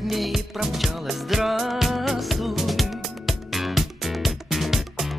Дней ней промчалась. Здравствуй.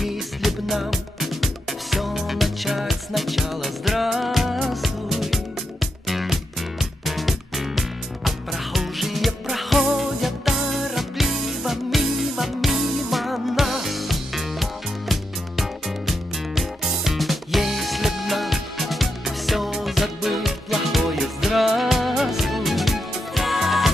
Если б нам все начать сначала. Здравствуй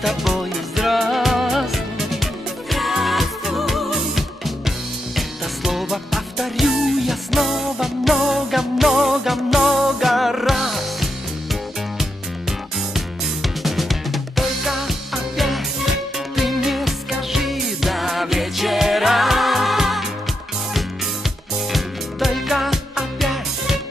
esta voz.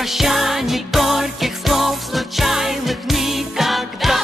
прощаний горьких слов случайных никогда.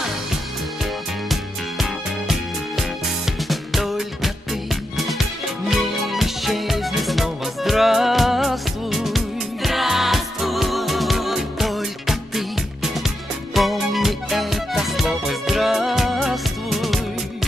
Только ты не исчезни снова. Здравствуй. Здравствуй. Только ты помни это слово. Здравствуй.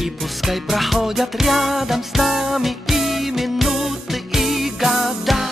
И пускай проходят рядом с нами и минуты, и года.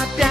até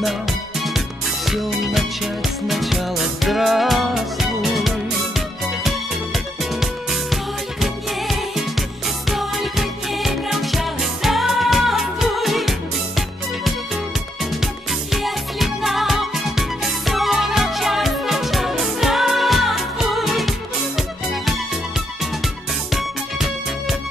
нам Все начать сначала здравствуй